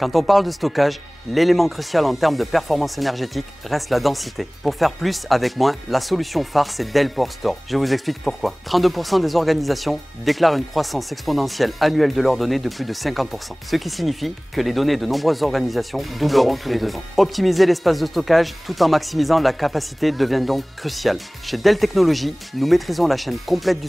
Quand on parle de stockage, l'élément crucial en termes de performance énergétique reste la densité. Pour faire plus avec moins, la solution phare c'est Dell Power Store. Je vous explique pourquoi. 32% des organisations déclarent une croissance exponentielle annuelle de leurs données de plus de 50%, ce qui signifie que les données de nombreuses organisations doubleront tous les deux ans. Optimiser l'espace de stockage tout en maximisant la capacité devient donc crucial. Chez Dell Technologies, nous maîtrisons la chaîne complète du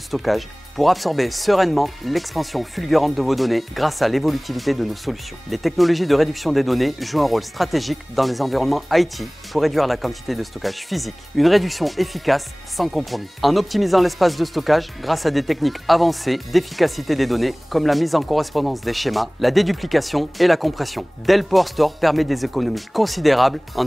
stockage pour absorber sereinement l'expansion fulgurante de vos données grâce à l'évolutivité de nos solutions. Les technologies de réduction des données jouent un rôle stratégique dans les environnements IT pour réduire la quantité de stockage physique. Une réduction efficace sans compromis. En optimisant l'espace de stockage grâce à des techniques avancées d'efficacité des données comme la mise en correspondance des schémas, la déduplication et la compression. Dell Power Store permet des économies considérables en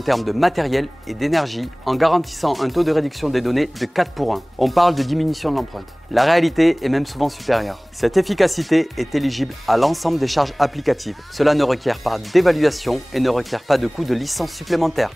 termes de matériel et d'énergie en garantissant un taux de réduction des données de 4 pour 1. On parle de diminution de l'empreinte. La réalité est même souvent supérieure. Cette efficacité est éligible à l'ensemble des charges applicatives. Cela ne requiert pas d'évaluation et ne requiert pas de coût de licence supplémentaire.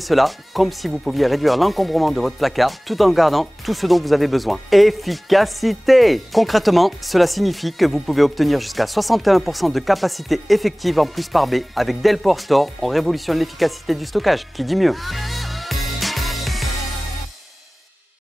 Cela comme si vous pouviez réduire l'encombrement de votre placard tout en gardant tout ce dont vous avez besoin. Efficacité Concrètement, cela signifie que vous pouvez obtenir jusqu'à 61% de capacité effective en plus par B avec Dell Power Store. On révolutionne l'efficacité du stockage. Qui dit mieux?